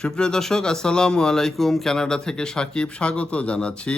সুপ্রিয় দর্শক, আসসালামু আলাইকুম। কানাডা থেকে সাকিব স্বাগত জানাচ্ছি।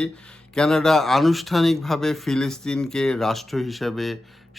কানাডা আনুষ্ঠানিকভাবে ফিলিস্তিনকে রাষ্ট্র হিসেবে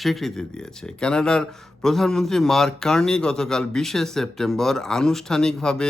স্বীকৃতি দিয়েছে। কানাডার প্রধানমন্ত্রী মার্ক কার্নি গতকাল বিশে সেপ্টেম্বর আনুষ্ঠানিকভাবে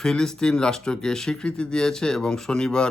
ফিলিস্তিন রাষ্ট্রকে স্বীকৃতি দিয়েছে এবং শনিবার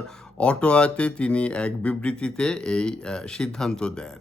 অটোয়াতে তিনি এক বিবৃতিতে এই সিদ্ধান্ত দেন।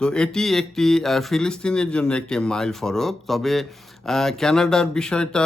তো এটি একটি ফিলিস্তিনের জন্য একটি মাইল ফরক। তবে ক্যানাডার বিষয়টা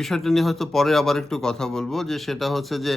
বিষয়টা নিয়ে হয়তো পরে আবার একটু কথা বলব, যে সেটা হচ্ছে যে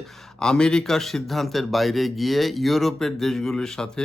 আমেরিকার সিদ্ধান্তের বাইরে গিয়ে ইউরোপের দেশগুলির সাথে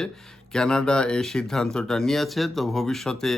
ক্যানাডা এই সিদ্ধান্তটা নিয়েছে। তো ভবিষ্যতে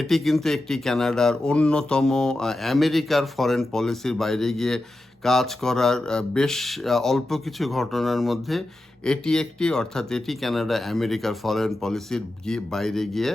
এটি কিন্তু একটি ক্যানাডার অন্যতম আমেরিকার ফরেন পলিসির বাইরে গিয়ে কাজ করার বেশ অল্প কিছু ঘটনার মধ্যে এটি একটি, অর্থাৎ এটি কানাডা, আমেরিকার ফরেন পলিসির বাইরে গিয়ে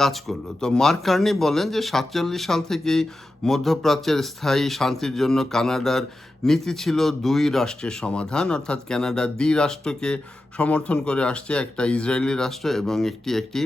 কাজ করল। তো মার্ক কার্নি বলেন যে সাতচল্লিশ সাল থেকেই মধ্যপ্রাচ্যের স্থায়ী শান্তির জন্য কানাডার নীতি ছিল দুই রাষ্ট্রের সমাধান, অর্থাৎ কানাডা দ্বি রাষ্ট্রকে সমর্থন করে আসছে, একটা ইসরায়েলি রাষ্ট্র এবং একটি একটি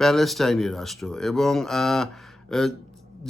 প্যালেস্টাইনি রাষ্ট্র। এবং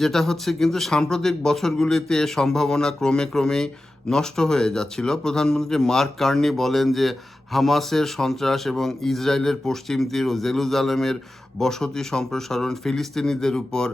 যেটা হচ্ছে কিন্তু সাম্প্রতিক বছরগুলিতে সম্ভাবনা ক্রমে ক্রমেই নষ্ট হয়ে যাচ্ছিল। প্রধানমন্ত্রী মার্ক কার্নি বলেন যে, হামাসের সন্ত্রাস এবং ইসরায়েলের পশ্চিম তীর ও জেরুজালেমের বসতি সম্প্রসারণ ফিলিস্তিনিদের উপর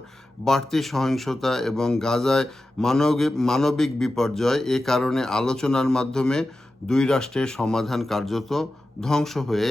বাড়তি সহিংসতা এবং গাজায় মানবিক মানবিক বিপর্যয় এ কারণে আলোচনার মাধ্যমে দুই রাষ্ট্রের সমাধান কার্যত ধ্বংস হয়ে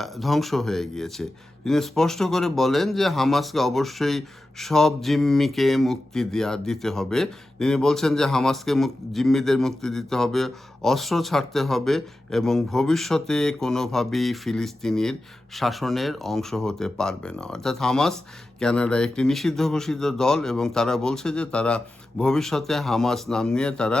ধ্বংস হয়ে গিয়েছে। তিনি স্পষ্ট করে বলেন যে, হামাসকে অবশ্যই সব জিম্মিকে মুক্তি দেওয়া দিতে হবে। তিনি বলছেন যে, হামাসকে জিম্মিদের মুক্তি দিতে হবে, অস্ত্র ছাড়তে হবে এবং ভবিষ্যতে কোনোভাবেই ফিলিস্তিনির শাসনের অংশ হতে পারবে না। অর্থাৎ হামাস কেনাডা একটি নিষিদ্ধ ঘোষিত দল এবং তারা বলছে যে, তারা ভবিষ্যতে হামাস নাম নিয়ে তারা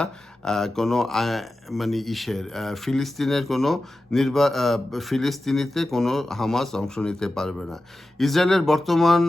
কোনো মানে ইসের ফিলিস্তিনের কোনো নির্বা ফিলিস্তিনিতে কোনো হামাস অংশ নিতে পারবে না। ইসরায়েলের বর্তমান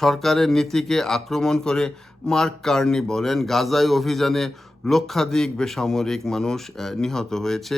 সরকারের নীতিকে আক্রমণ করে মার্ক কার্নি বলেন, গাজায় অভিযানে লক্ষাধিক বেসামরিক মানুষ নিহত হয়েছে।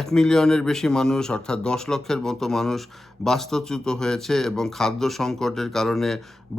এক মিলিয়নের বেশি মানুষ, অর্থাৎ দশ লক্ষের মতো মানুষ বাস্তুচ্যুত হয়েছে এবং খাদ্য সংকটের কারণে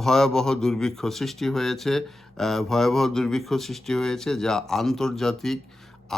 ভয়াবহ দুর্ভিক্ষ সৃষ্টি হয়েছে। ভয়াবহ দুর্ভিক্ষ সৃষ্টি হয়েছে যা আন্তর্জাতিক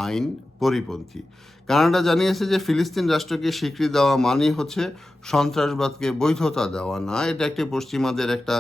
আইন পরিপন্থী। কানাডা জানিয়েছে যে ফিলিস্তিন রাষ্ট্রকে স্বীকৃতি দেওয়া মানেই হচ্ছে সন্ত্রাসবাদকে বৈধতা দেওয়া না। এটা একটি পশ্চিমাদের একটা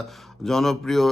জনপ্রিয়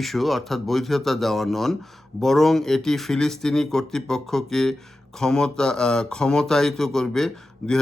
ইস্যু, অর্থাৎ বৈধতা দেওয়া নন, বরং এটি ফিলিস্তিনি কর্তৃপক্ষকে ক্ষমতা ক্ষমতায়িত করবে। দুই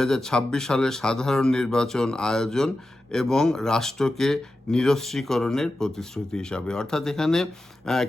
সালের সাধারণ নির্বাচন আয়োজন এবং রাষ্ট্রকে নিরস্ত্রীকরণের প্রতিশ্রুতি হিসাবে। অর্থাৎ এখানে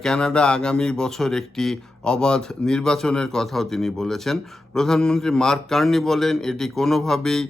কানাডা আগামী বছর একটি অবাধ নির্বাচনের কথাও তিনি বলেছেন। প্রধানমন্ত্রী মার্ক কার্নি বলেন, এটি কোনোভাবেই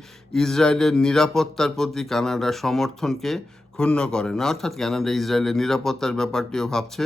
ইসরায়েলের নিরাপত্তার প্রতি কানাডার সমর্থনকে ক্ষুণ্ণ করে না। অর্থাৎ কানাডা ইসরায়েলের নিরাপত্তার ব্যাপারটিও ভাবছে,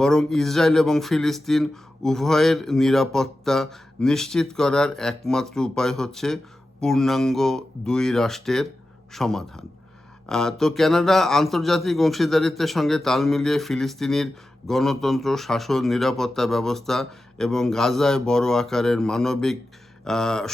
বরং ইসরায়েল এবং ফিলিস্তিন উভয়ের নিরাপত্তা নিশ্চিত করার একমাত্র উপায় হচ্ছে পূর্ণাঙ্গ দুই রাষ্ট্রের সমাধান। তো ক্যানাডা আন্তর্জাতিক অংশীদারিত্বের সঙ্গে তাল মিলিয়ে ফিলিস্তিনির গণতন্ত্র, শাসন, নিরাপত্তা ব্যবস্থা এবং গাজায় বড় আকারের মানবিক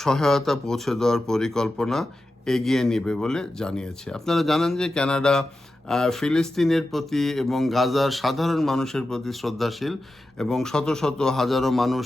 সহায়তা পৌঁছে দেওয়ার পরিকল্পনা এগিয়ে নেবে বলে জানিয়েছে। আপনারা জানেন যে ক্যানাডা ফিলিস্তিনের প্রতি এবং গাজার সাধারণ মানুষের প্রতি শ্রদ্ধাশীল এবং শত শত হাজারো মানুষ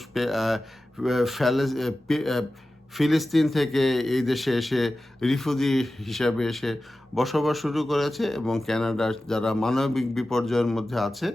ফিলিস্তিন থেকে এই দেশে এসে রিফিউজি হিসাবে এসে বসবাস শুরু করেছে এবং কানাডার যারা মানবিক বিপর্যয়ের মধ্যে আছে,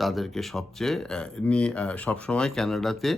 তাদেরকে সবচেয়ে নিয়ে সবসময় কানাডাতে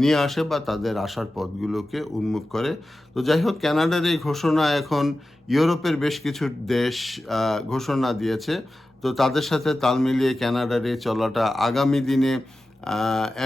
নিয়ে আসে বা তাদের আসার পথগুলোকে উন্মুখ করে। তো যাই হোক, কানাডার এই ঘোষণা এখন ইউরোপের বেশ কিছু দেশ ঘোষণা দিয়েছে। তো তাদের সাথে তাল মিলিয়ে কানাডার এই চলাটা আগামী দিনে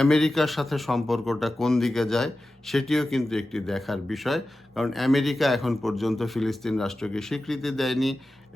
আমেরিকার সাথে সম্পর্কটা কোন দিকে যায় সেটিও কিন্তু একটি দেখার বিষয়। কারণ আমেরিকা এখন পর্যন্ত ফিলিস্তিন রাষ্ট্রকে স্বীকৃতি দেয়নি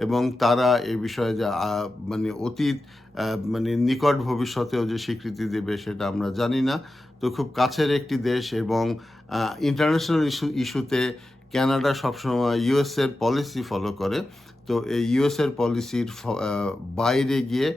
এবং তারা এই বিষয়ে যে মানে অতীত মানে নিকট ভবিষ্যতেও যে স্বীকৃতি দেবে সেটা আমরা জানি না। তো খুব কাছের একটি দেশ এবং ইন্টারন্যাশনাল ইস্যু ইস্যুতে ক্যানাডা সবসময় ইউএসএর পলিসি ফলো করে। তো এই ইউএসের পলিসির বাইরে গিয়ে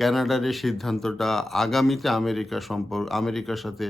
কানাডার এই সিদ্ধান্তটা আগামীতে আমেরিকা সম্পর্ক, আমেরিকার সাথে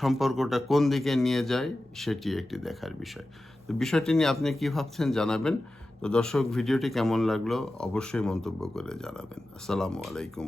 সম্পর্কটা কোন দিকে নিয়ে যায় সেটি একটি দেখার বিষয়। তো বিষয়টি নিয়ে আপনি কি ভাবছেন জানাবেন। তো দর্শক, ভিডিওটি কেমন লাগল অবশ্যই মন্তব্য করে জানাবেন। আসসালামু আলাইকুম।